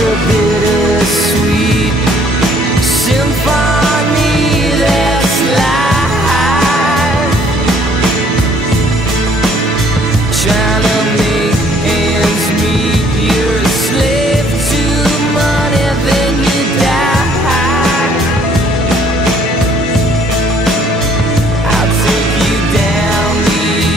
to be.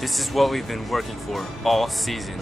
This is what we've been working for all season.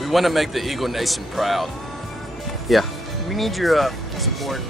We want to make the Eagle Nation proud. Yeah. We need your uh, support.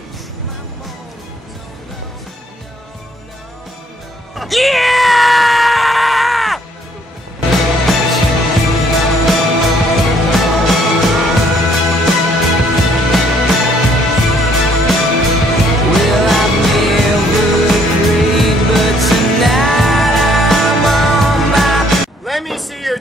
Yeah!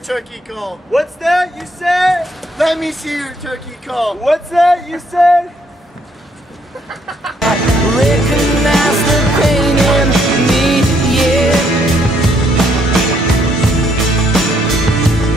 Turkey call. What's that you said? Let me see your turkey call. What's that you said? Recognize the pain in me, yeah.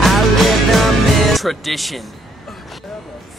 I let them in. Tradition.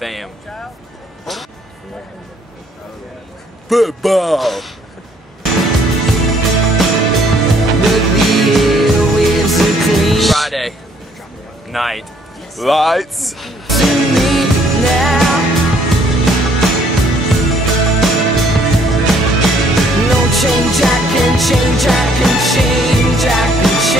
Fam. Football.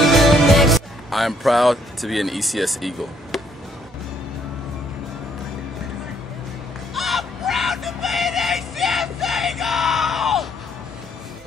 The next. I am proud to be an ECS Eagle.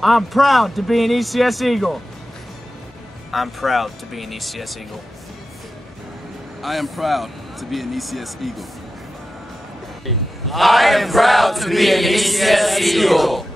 I'm proud to be an ECS Eagle. I'm proud to be an ECS Eagle. I am proud to be an ECS Eagle. I am proud to be an ECS Eagle.